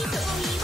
you. told me